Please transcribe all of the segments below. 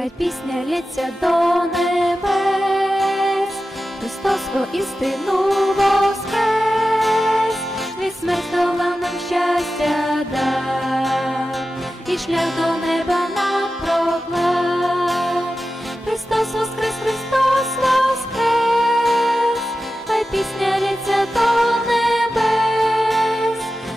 Хай пісня лється до небес, Христос воістину воскрес, від смерть нам щастя дав, і шлях до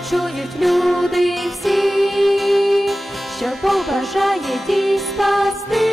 почують люди всі, що Бог бажає дій спасти,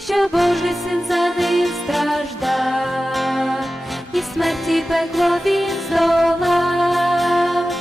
що Божий син за ним страждав, і смерті пекло він здолав.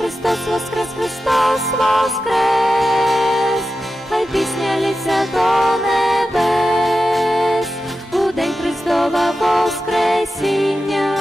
Христос воскрес, Христос воскрес, хай пісня лється до небес, у день Христова Воскресіння,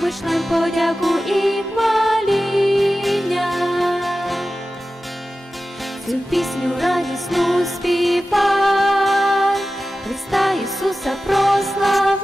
вишлем подяку і Цю пісню радісну співай, Христа Ісуса прославляй,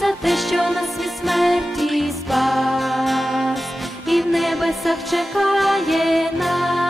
за те, що нас від смерті спас, і в небесах чекає нас.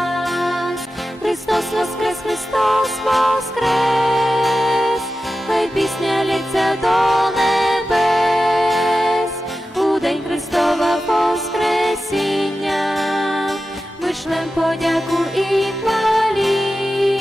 Вишлем подяку і хваління.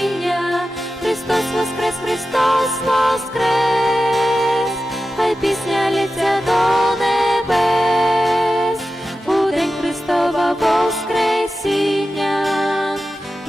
Христос воскрес, Христос воскрес, хай пісня лється до небес, у день Христова Воскресіння,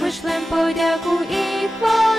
вишлем подяку і хваління.